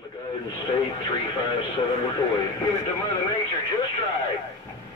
on the Garden State 357 with the lead. Give it to Mother Nature just right.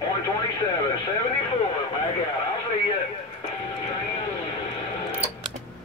127, 74, back out. I'll see you.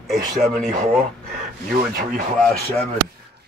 A 74, you and 357.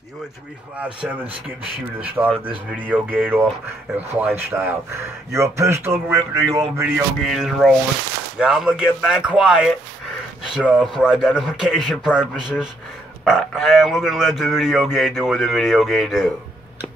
You and 357 skip shooter started this video gate off in fine style. Your pistol grip New York video gate is rolling. Now I'm gonna get back quiet. So for identification purposes, and we're gonna let the video game do what the video game do.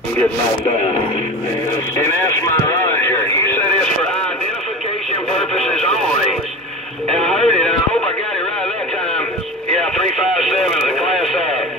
I'm Getting on down. And that's my Roger. He said it's for identification purposes only. And I heard it, and I hope I got it right that time. Yeah, 357 is a class act.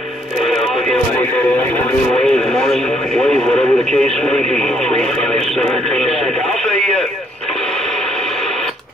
wave, morning wave, whatever the case may be. 357 Tennessee. I'll see you.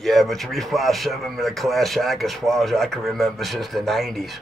Yeah, but 357 been a class act as far as I can remember since the 90s.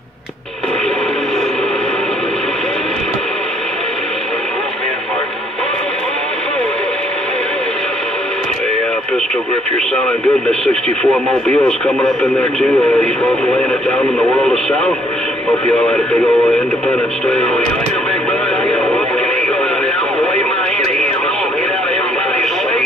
Pistol grip, you're sounding good. The 64 Mobile's coming up in there too. Uh, you both laying it down in the world of South. Hope you all had a big old Independence Day. Later, big brother. I got a walking eagle out there. I'm gonna wave my hand at him. I'm gonna get out of everybody's way.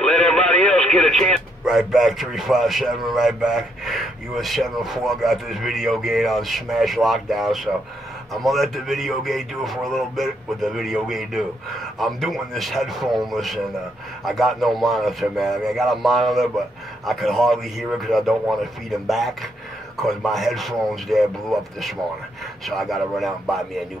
Let everybody else get a chance. Right back, 357, right back. US 74 got this video game on Smash Lockdown, so I'm gonna let the video game do it for a little bit what the video game do. I'm doing this headphoneless and uh, I got no monitor, man. I mean, I got a monitor, but I could hardly hear it because I don't want to feed him back because my headphones there blew up this morning. So I gotta run out and buy me a new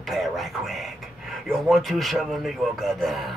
pair right quick. Yo, 127 New York, goddamn.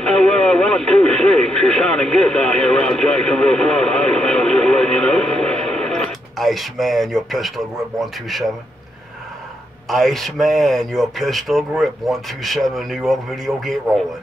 Uh, well, 126. You're sounding good down here around Jacksonville, Florida. Man was just letting you know. Iceman, your pistol grip 127. Iceman, your pistol grip 127 New York video gate rolling.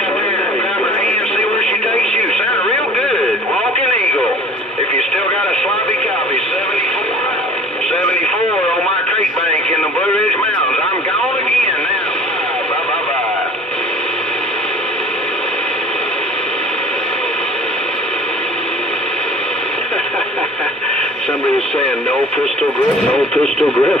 Somebody's saying no pistol grip, no pistol grip.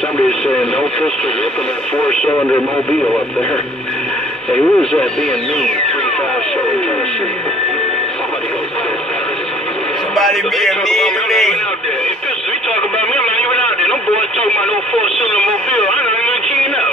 Somebody's saying no pistol grip in that four-cylinder mobile up there. Hey, who is that being mean? 357 Tennessee. Somebody goes Somebody being mean to me. out there. If this we talk about me, I'm not even out there. Them boys talking about no four cylinder mobile. I'm not even keying up.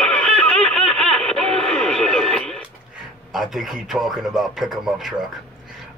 I think he talking about pick 'em up truck.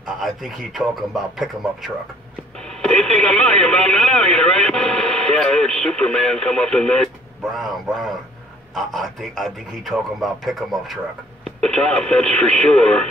I I think he talking about pick 'em up truck. They think I'm out here, but I'm not out here, right? Yeah, I heard Superman come up in there. Brown, Brown. I, I think I think he talking about pick 'em up truck. The top, that's for sure.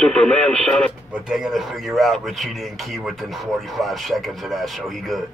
Superman sounded. But they're gonna figure out Richie didn't key within 45 seconds of that, so he good.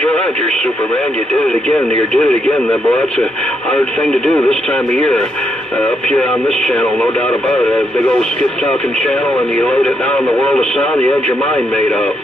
Roger, Roger, Superman, you did it again. You did it again. Boy, that's a hard thing to do this time of year. Uh, up here on this channel, no doubt about it. A big old skip talking channel, and you laid it down in the world of sound. You had your mind made up.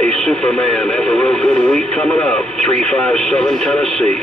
Hey, Superman, have a real good week coming up. 357 Tennessee.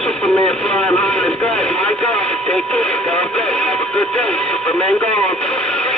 Superman flying high in the sky. My God, take care. God bless. Have a good day. Superman gone.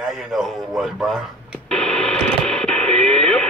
Now you know who it was, Brown. Yep.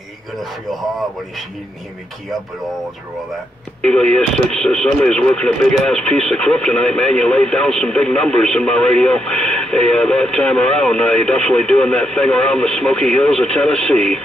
He gonna feel hard when he, he didn't hear me key up at all through all that. Eagle, yes, it's, uh, somebody's working a big ass piece of kryptonite, man. You laid down some big numbers in my radio uh, that time around. Uh, you're definitely doing that thing around the Smoky Hills of Tennessee.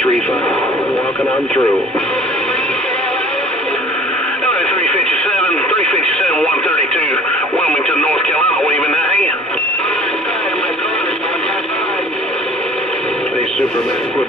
Three five, walking on through.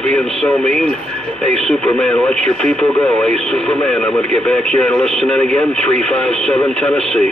Being so mean. Hey, Superman, let your people go. Hey, Superman, I'm going to get back here and listen in again. 357 Tennessee.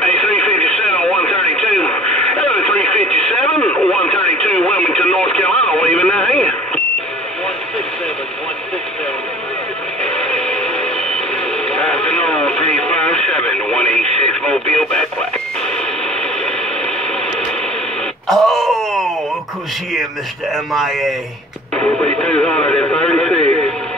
Hey, 357, 132. Hello, 357, 132, Wilmington, North Carolina, waving that hand. 167, 167. Afternoon, 357, 186, Mobile, Backway. Oh, look who's here, Mr. MIA. Will be 236.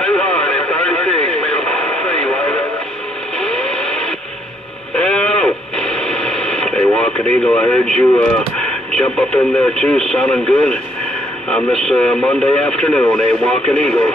236, middle C, Hello. Hey, Walking Eagle, I heard you uh, jump up in there too, sounding good on this uh, Monday afternoon. Hey, Walking Eagle,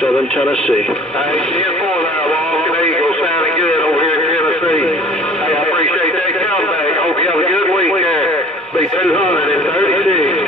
357 Tennessee. Hey, 10 4 there, Walking Eagle, sounding good over here in Tennessee. Hey, I appreciate that comeback. Hope you have a good week there. Be 236,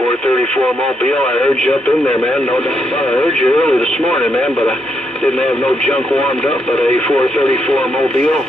434 Mobile, I heard you up in there, man. No doubt about it. I heard you early this morning, man, but I didn't have no junk warmed up. But a 434 Mobile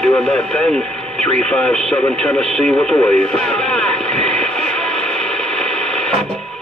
doing that thing. 357 Tennessee with a wave.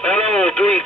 Hello, 357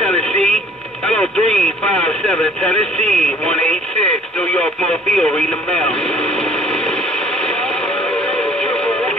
Tennessee. Hello, 357 Tennessee, 186, New York Mobile, reading the mail.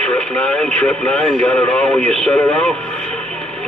Trip 9, Trip 9, got it all when you said it all?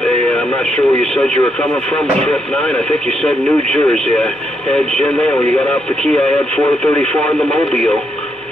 Hey, uh, I'm not sure where you said you were coming from, Trip 9. I think you said New Jersey. I had you in there. When you got off the key, I had 434 in the Mobile.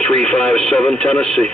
357 Tennessee.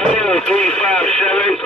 Hello, 357.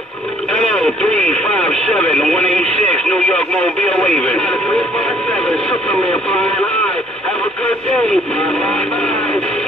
Hello, 357, 186, New York Mobile, waving. 357, Superman flying high. Have a good day. Bye,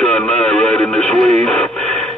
Trinitron 9 riding this wave.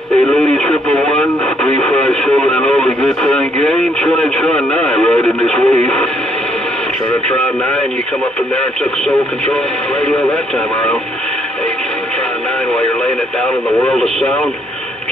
Hey, Lady Triple One, 357, and all the good time gang, Trinitron 9 riding this wave. Trinitron 9, you come up in there and took sole control of the radio that time around. Hey, Trinitron 9, while you're laying it down in the world of sound,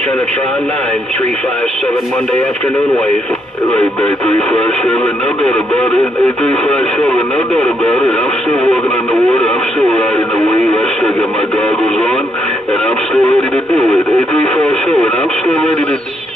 Trinitron 9, 357 Monday afternoon wave. Right back 357, no doubt about it. Hey, 357, no doubt about it. I'm still walking on the water. I'm still riding the wave. I still got my goggles on, and I'm still ready to do it. Hey, 357, I'm still ready to.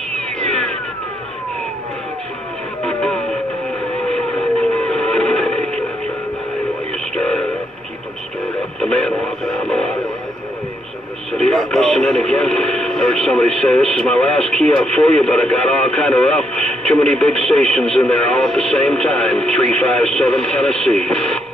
Say, this is my last key up for you, but I got all kind of rough. Too many big stations in there all at the same time. 357 Tennessee.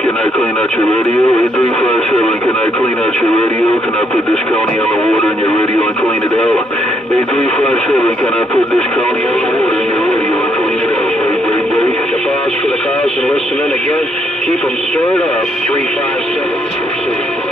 Can I clean out your radio? 357, can I clean out your radio? Can I put this county on the water in your radio and clean it out? 357, can I put this county on the water in your radio and clean it out? Break, break, break. Pause for the cause and listen in again. Keep them stirred up. 357 Tennessee.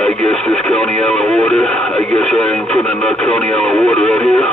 I guess this Coney Island water, I guess I ain't putting enough Coney Island water out here.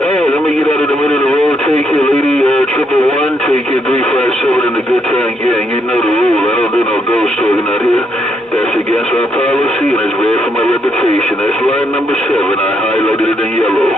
Hey, let me get out of the middle of the road. Take your lady, uh, triple one, take your 357 in the good time gang. You know the rule. I don't do no ghost talking out here. That's against my policy and it's bad for my reputation. That's line number seven. I highlighted it in yellow.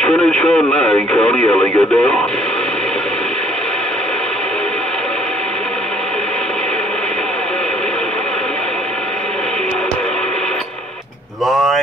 Trinitron 9, Coney Island, get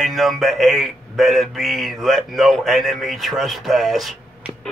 Line number eight better be let no enemy trespass. I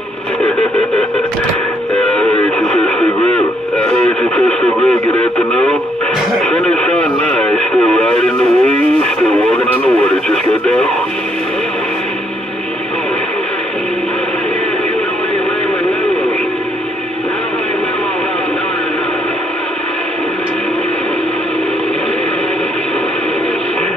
heard you, Pistol Grill. I heard you, Pistol Grill. Good afternoon.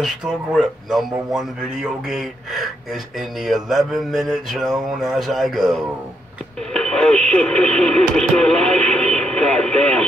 Pistol Grip, number one video gate, is in the 11 minute zone as I go. Oh shit, Pistol Grip is still alive? God damn.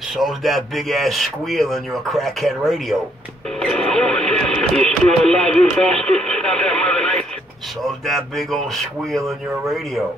So's that big ass squeal in your crackhead radio. You still alive, you bastard? So's that big old squeal in your radio.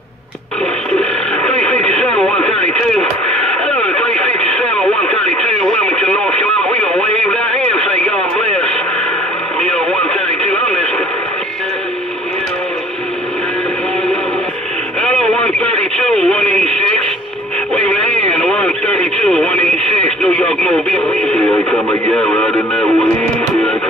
357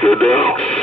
here down.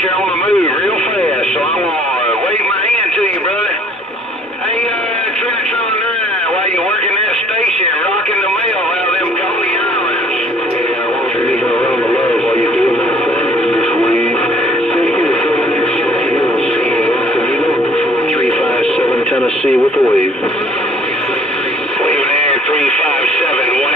Fish on the move real fast.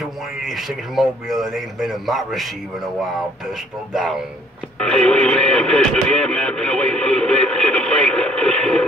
To 186 Mobile. It ain't been in my receiver in a while. Pistol down. Hey, wait, man, pistol, yeah, man, I've been away for a little bit, took a break,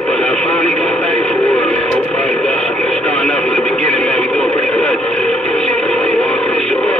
but I finally got back for it, man, oh my God, starting off at the beginning, man, we doing pretty good.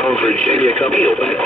From Virginia, come back.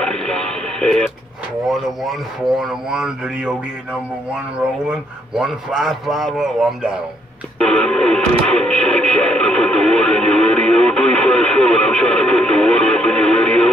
Hey, uh, Four to one, four to one. Video gate number one rolling. One five five zero. I'm down. 357, I'm trying to put the water up in your radio.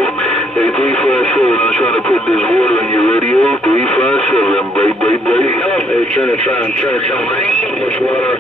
Hey, 357, I'm trying to put this water in your radio. 357, break, break, break. hey, turn it try and turn it down. Much water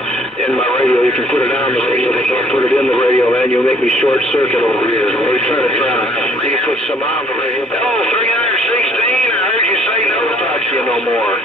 in my radio. You can put it on the radio, but don't put it in the radio, man. You'll make me short circuit over here. Hey, turn it try. You put some on the radio. Hello, 316, I heard you say no. I'll talk to you no more.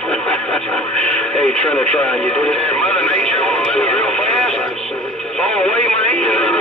hey, turn it try. You did it. Yeah, Mother Nature will move real fast. Fall away, man.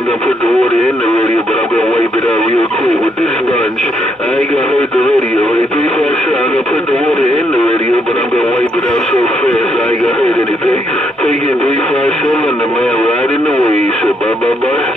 I'm gonna put the water in the radio, but I'm gonna wipe it out real quick with this sponge. I ain't gonna hurt the radio. Hey, 357, I'm gonna put the water in the radio, but I'm gonna wipe it out so fast I ain't gonna hurt anything. Take it 357, the man riding the waves. Say bye, bye, bye.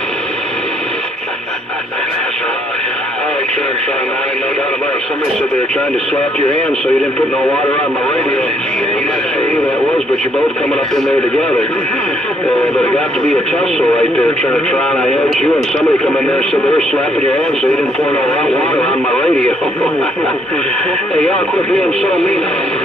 Try. Now, ain't no doubt about it. Somebody said they were trying to slap your hand so you didn't put no water on my radio. I'm not sure who that was, but you're both coming up in there together. Uh, but it got to be a tussle right there, trying to try and I had you and somebody come in there and said they were slapping your hand so you didn't pour no water on my radio. hey, y'all quit being so mean.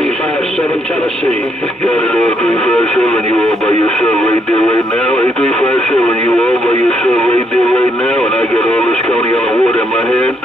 Uh, 357 Tennessee. Got it all 357, you all by yourself right there right now. Hey, 357, you all by yourself right there right now, and I got all this Coney Island water in my hand.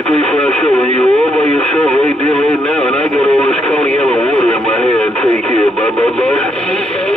Hey, 357, you're all by yourself right there right now, and I got all this Coney Island water in my hand. Take care. Bye, bye, bye.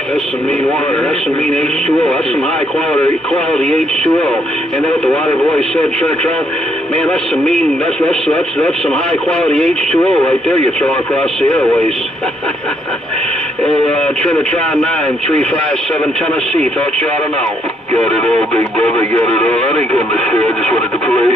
That's some mean water. That's some mean H2O. That's some high quality quality H2O. And then what the water boy said, Trent Trout, man, that's some mean. That's that's that's that's some high quality H2O right there. You're throwing across the airways. hey, uh, Trinitron nine three five seven Tennessee. Thought you ought to know. Got it all, big brother. Got it all. I didn't come to stay. I just wanted to play.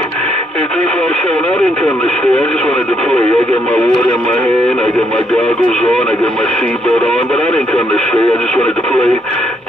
Hey, 357, I didn't come to stay. I just wanted to play. I got my water in my hand. I got my goggles on. I got my seatbelt on. But I didn't come to stay. I just wanted to play.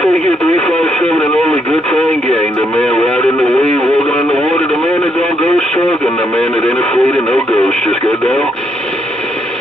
Take it 357 and all the good time gang. The man riding the wave, walking on the water. The man that don't ghost talking. The man that ain't afraid of no ghost. Just got down.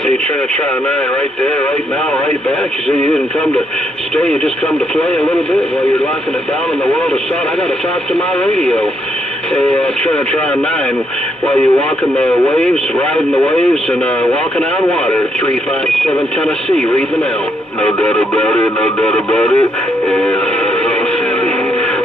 Hey, Trinitron nine right there, right now, right back. You say you didn't come to stay. You just come to play a little bit while you're locking it down in the world of sound. I got to talk to my radio. Hey, uh, Trinitron 9, while you're walking the waves, riding the waves, and uh, walking on water, 357 Tennessee, read the mail. No doubt about it. No doubt about it. And, uh,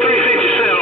357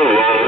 on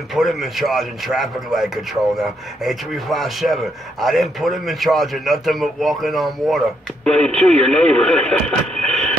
didn't put him in charge of traffic light control now. Hey, 357, I didn't put him in charge of nothing but walking on water. Lady to your neighbor.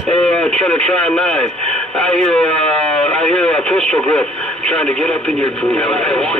hey, uh, trying to try nine. I hear, uh, I hear a pistol grip trying to get up in your grill,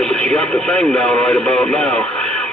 but you got the thing down right about now.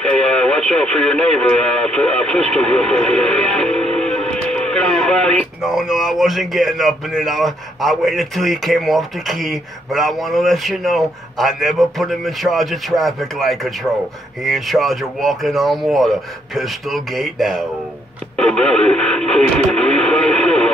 Hey, uh, watch out for your neighbor, uh, pistol grip over there. Get on, buddy. No, no, I wasn't getting up in it. I, I waited till he came off the key, but I want to let you know I never put him in charge of traffic light control. He in charge of walking on water. Pistol gate down. About it. Take it 357.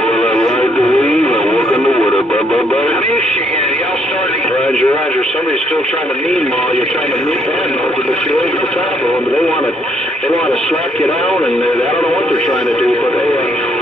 bye-bye. Michigan, y'all starting Roger, Roger. Somebody's still trying to mean maul. You're trying to meet that mouth, but you're over the top of them. They want to, they want to slack you down, and uh, I don't know what they're trying to do. But hey, uh,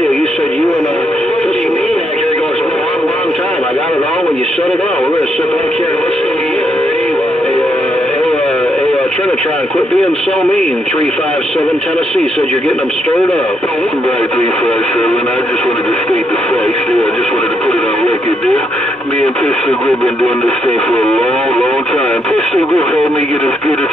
Mario, you said you and uh, Mr. Meanack here goes a long, long time. I got it all when you said it all. We're gonna sit back here and listen to you. Hey, uh, hey, uh, hey, uh, Trinitron, quit being so mean. Three five seven Tennessee said you're getting them stirred up. Right, 357. I just wanted to state the facts there. I just wanted to put it on record there. Me and Pistol Grip been doing this thing for a long, long time. Pistol Grip helped me get as good as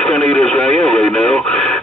10 as I am right now.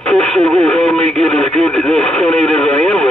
Pistol Grip helped me get as good as 10 as I am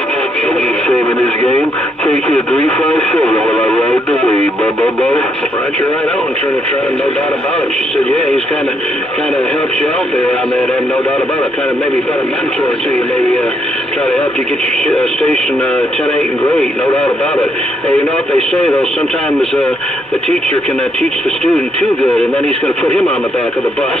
Roger, right on, Trinitron, no doubt about it. She said, yeah, he's kind of kind of helps you out there on that, and no doubt about it. Kind of maybe been a mentor to you, maybe uh, try to help you get your sh- uh, station uh, 10, 8, and great, no doubt about it. Hey, you know what they say, though, sometimes uh, the teacher can uh, teach the student too good, and then he's going to put him on the back of the bus.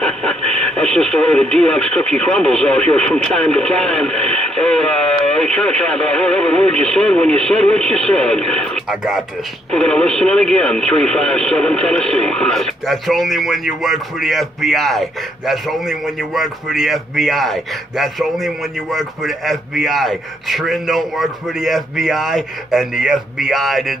That's just the way the deluxe cookie crumbles out here from time to time. Hey, uh, hey, Trinitron, I heard every word you said when you said what you said. I got this. We're going to listen in again, 357 Tennessee. That's only when you work for the FBI. That's only when you work for the FBI. That's only when you work for the FBI. Trin don't work for the FBI, and the FBI did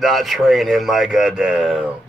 not train him like I do.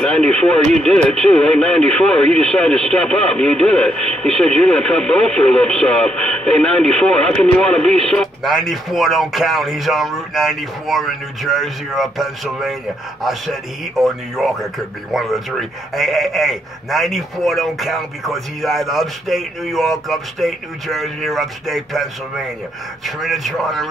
94, you did it too. Hey, 94, you decided to step up. You did it. You said you're going to cut both their lips off. Hey, 94, how come you want to be so 94 don't count. He's on Route 94 in New Jersey or Pennsylvania. I said he or New York. It could be one of the three. Hey, hey, hey. 94 don't count because he's either upstate New York, upstate New Jersey, or upstate Pennsylvania. Trinitron and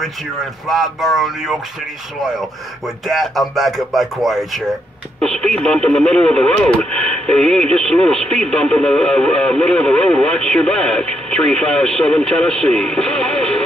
Richie are in Flyborough, New York City soil. With that, I'm back at my quiet chair. A speed bump in the middle of the road? Hey, just a little speed bump in the uh, uh, middle of the road. Watch your back. 357 Tennessee.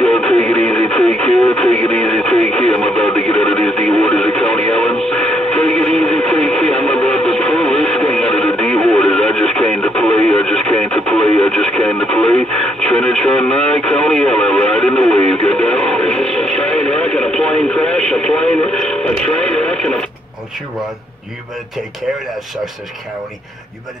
Yo, take it easy, take care, take it easy, take care. I'm about to get out of these D waters of County. Take it easy, take care. I'm about to pull this thing out of the D waters. I just came to play, I just came to play, I just came to play. Trinitron 9, Coney Island, riding the wave. Get down. Is this a train wreck and a plane crash? A plane, a train wreck and a You run. You better take care of that Sussex County. You better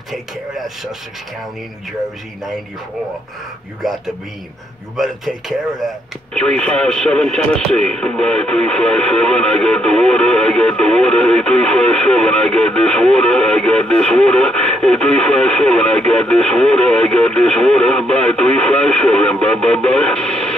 take care of that Sussex County, New Jersey 94. You got the beam. You better take care of that. 357 Tennessee. By 357, I got the water, I got the water. Hey, 357, I got this water, I got this water. Hey, 357, I got this water, I got this water. By 357, bye, bye, bye.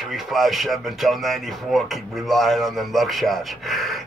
Hey, 357, tell 94, keep relying on them buckshots.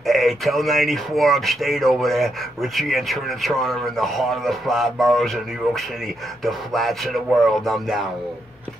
Hey, tell 94 upstate over there, Richie and Trinitron are in the heart of the five boroughs of New York City, the flats of the world. I'm down.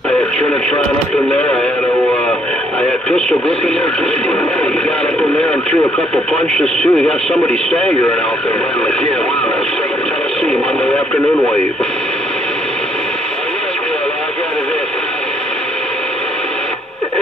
I had Trinitron up in there. I had a, uh, I had pistol grip in there. He got up in there and threw a couple punches too. He got somebody staggering out there. Yeah, wow. Tennessee Monday afternoon wave.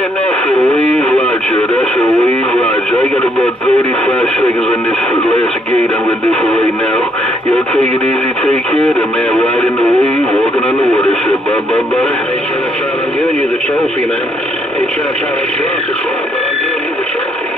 And that's a wave, Roger. That's a wave, Roger. I got about 35 seconds on this last gate I'm going to do for right now. Yo, take it easy, take care. The man riding the wave, walking on the water. Said bye, bye, bye. Hey, Trinitron, I'm giving you the trophy, man. Hey, Trinitron, I dropped the phone, but I'm giving you the trophy.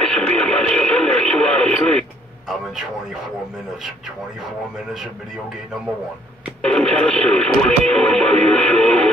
This should be a bunch up in there, two out of three. I'm in 24 minutes. 24 minutes of video gate number one. Seven Tennessee. All by yourself, all by yourself.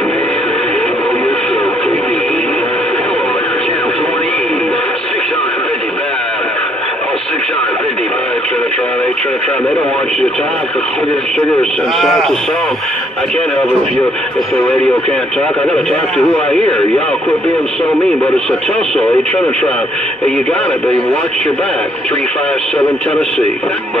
Trinitron, hey, Trinitron, they don't want you to talk, but sugar, sugar and salt's a song. I can't help it if you, if the radio can't talk. I gotta talk to who I hear. Y'all quit being so mean, but it's a tussle. Hey, Trinitron, hey, you got it, baby. Watch your back. 357 Tennessee. Bye, bye.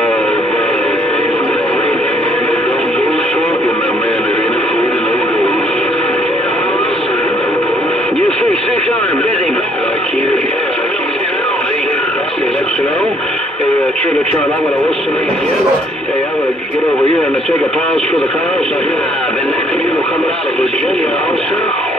Don't go smoking now, man. It ain't a food. You see 650. Like here, Okay, let you know. Hey, uh, Trinitron, I'm going to listen to you again. Hey, I'm going to get over here and take a pause for the cars. I hear the next people coming out of Virginia also.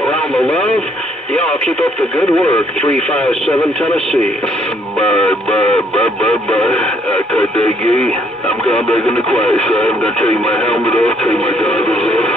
around the love. Y'all keep up the good work. 357 Tennessee. Bye, bye, bye, bye, bye. I cut that gay. I'm going back in the quiet side. I'm gonna take my helmet off, take my goggles off,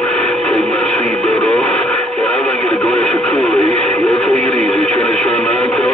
take my seatbelt off, and I'm gonna get a glass of Kool-Aid. Yeah, take it easy. Trinitron 9 Tony.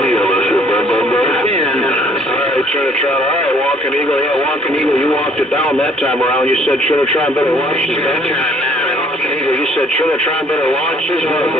Trinitron. All right, Walking Eagle. Yeah, Walking Eagle. You walked it down that time around. You said Trinitron better watch his back. Walking Eagle. You said Trinitron better watch his back.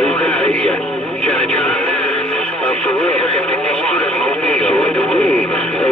Trinitron. Uh, for real. Hey,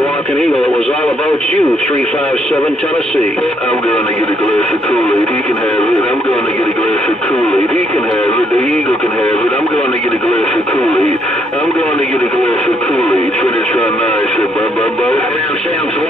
Walking Eagle, it was all about you. 357 Tennessee. I'm going to get a glass of Kool-Aid. He can have it. I'm going to get a glass of Kool-Aid. He can have it. The Eagle can have it. I'm going to get a glass of Kool-Aid. I'm going to get a glass of Kool-Aid. Trinitron 9 said uh, bye, bye, bye. Sam 28,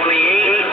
28.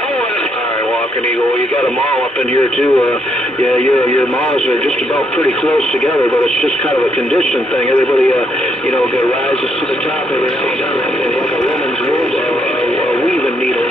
All right, Walking Eagle, you got them all up in here too. Uh, yeah, your your mouths are just about pretty close together, but it's just kind of a condition thing. Everybody, uh, you know, get rises to the top every now and then, like a woman's wound, a, a, a weaving needle.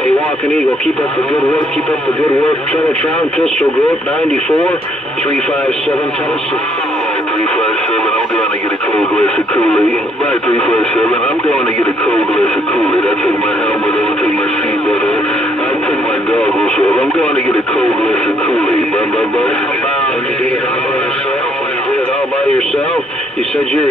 Hey, Walking Eagle, keep up the good work. Keep up the good work. Trinitron Pistol Grip 94 357 Tennessee. 357, I'm going to get a cold glass of Kool-Aid. Right, 357, I'm going to get a cold glass of Kool-Aid. I take my helmet off, take my seatbelt off, Take my goggles off. I'm going to get a cold glass of Kool-Aid. Bye, bye. And you did it all by yourself. You did it all by yourself, you said you're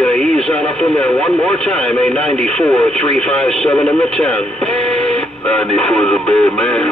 going to ease on up in there one more time. A 94 357 in the 10. 94 is a bad man.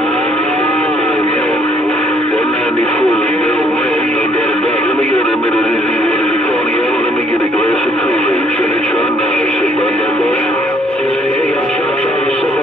That 94 is a bad man, no doubt about it. Let me get a minute of this. What is it calling you? Let me get a glass of Kool-Aid. Trinitron 9 said bye, bye, bye.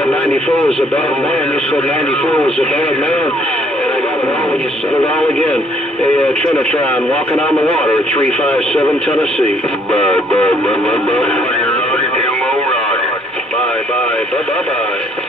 Hey, I'm trying to tell you said that 94 was a bad man. You said 94 was a bad man. And I got it all when you said it all again. Hey, uh, Trinitron, walking on the water, 357 Tennessee. Bye, bye, bye, bye, bye. Bye, bye, bye, bye, bye.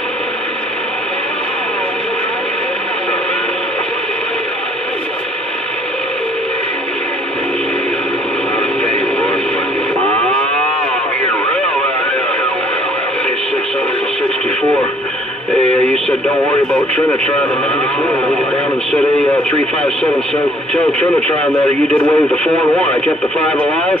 664. Hey, uh, you said don't worry about Trinitron and 94. We get down and said, hey, uh, 357, so tell Trinitron that you did with the 4 and 1. I kept the 5 alive.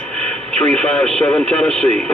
357 Tennessee.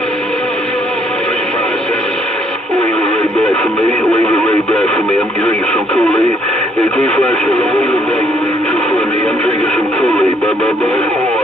Wave it right back for me. Wave it right back for me. I'm drinking some Kool-Aid. Hey, 357, wave it back for me. I'm drinking some Kool-Aid. Bye,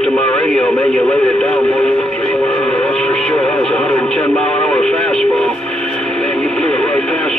To my radio, man. You laid it down, boy. That's for sure. That was a 110 mile an hour fastball. Man, you blew it right past.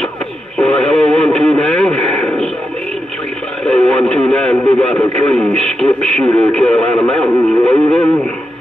Well, hello, 129. So mean, 3 Hey, 129, Big Apple Tree, Skip Shooter, Carolina Mountains, waving.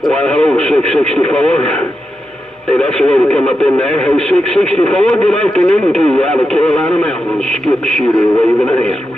Well, hello, 664. Hey, way to come up in there. Hey, 664, good afternoon to you out of Carolina Mountains. Skip Shooter, waving a hand.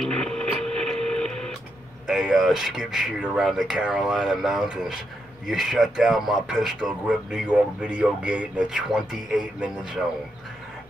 a uh, skip shooter around the Carolina mountains. You shut down my pistol grip New York video gate in the 28 minute zone.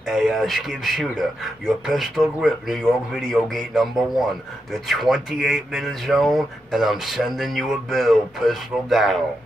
A uh, skip shooter, your pistol grip New York video gate number one, the 28 minute zone, and I'm sending you a bill, pistol down.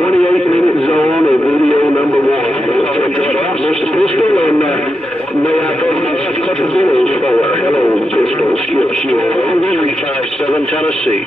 Hello, Pistol. 28 minute zone of video number one. Check that out, Mr. Pistol, and uh, may I put a couple bills for? Hello, Pistol, Skip Shooter. 357 Tennessee.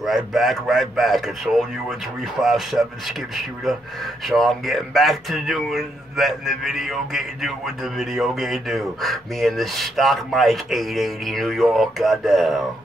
Right back, right back. It's all you and 357 skip shooter. So I'm getting back to doing that in the video game do what the video game do. Me and the stock mic 880 New York, goddamn.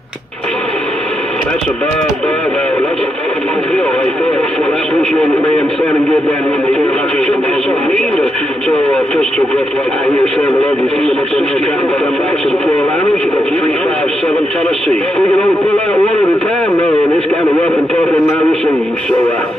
That's a bad, bad, bad. That's a bad deal right there. Well, I appreciate it, man. Sounding good down in the Carolina Shouldn't be so mean to, to a pistol grip like I hear of you feeling up in there trying to come back to the Carolinas. 357 Tennessee. We can only pull out one at a time, though, and it's kind of rough and tough in my receive. So, uh,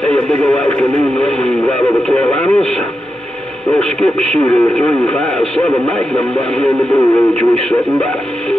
hey, a big old afternoon rain out of the Carolinas. Little skip shooter 357 Magnum down here in the Blue Ridge. We sitting by.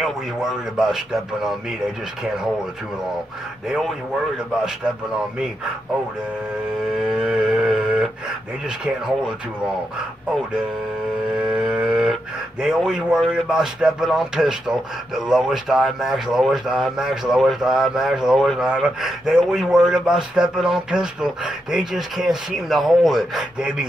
Somebody around the Carolinas come back. They're always worried about stepping on me. They just can't hold it too long. They always worried about stepping on me. Oh, they, they just can't hold it too long. Oh, they, they always worried about stepping on pistol. The lowest IMAX, lowest IMAX, lowest IMAX, lowest IMAX. They always worried about stepping on pistol. They just can't seem to hold it. They be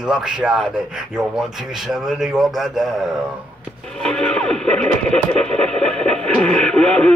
luck shot at your 127 New York got down. Roger,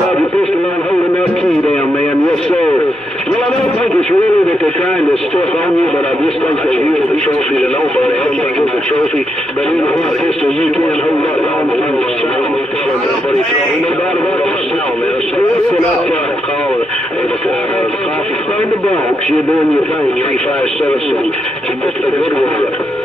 Roger, pistol man holding that key down, man. Yes, sir. Well, I don't think it's really that they're trying to step on you, but I just think they use the trophy to nobody. I think it's the trophy. But in a pistol, you can't hold that long hold a sound. No doubt about it. Sound, man. For that uh, call? Uh, the, the coffee from the Bronx. You're doing your thing. 3576. Keep up the good work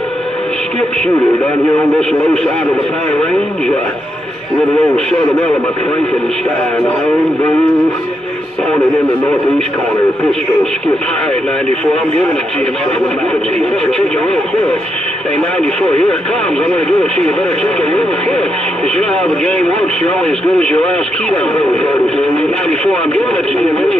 skip shooter down here on this low side of the Pine Range. Uh, with the old Southern Element Frankenstein home brew pointed in the northeast corner. Pistol skip. All right, 94. I'm giving it to you, man. I'm going to give it to you. Real quick. Hey, 94, here it comes. I'm going to give it to you. Better take it real quick. Because you know how the game works. You're only as good as your last key there. 94, I'm giving it to you. Maybe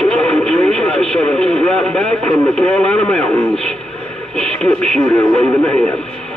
43, 517. Right back from the Carolina Mountains. Skip shooter waving the hand.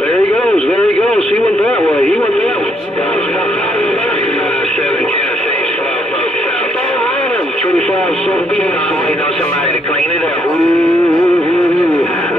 There he goes. There he goes. He went that way. He went that way. Seven. 35, 17. You know somebody to clean it up.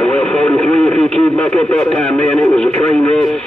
Well, 43, if he keyed back up that time, man, it was a train wreck.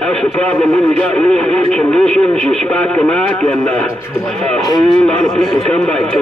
That's the problem when you got real good conditions, you spike the mic and uh, a whole lot of people come back to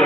you.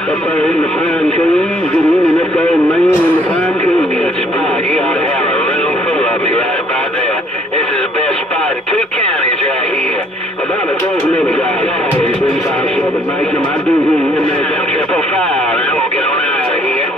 Up there in the pine trees, good evening up there in Maine in the pine trees. Good spot. You ought to have a room full of me right about there. This is the best spot in two counties right here. About a dozen other guys calling three five seven Magnum. I do hear in there. Triple five. I'm gonna get on out of here.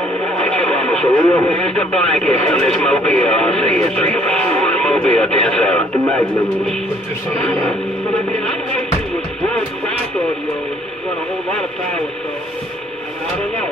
So we'll the blanket from this mobile. I'll see you. Three five one mobile ten seven. the Magnums. But I mean, I'm racing with world class audio. It's got a whole lot of power, so I, don't know.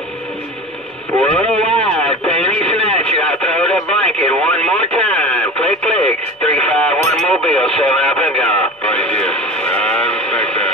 Worldwide, snatcher. I throw the blanket one more time. Click, click. Three five one mobile seven up and gone. Right here. I respect that.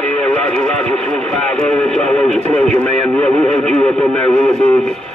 Yeah, Roger, Roger, 350. It's always a pleasure, man. Yeah, we heard you up in there real big.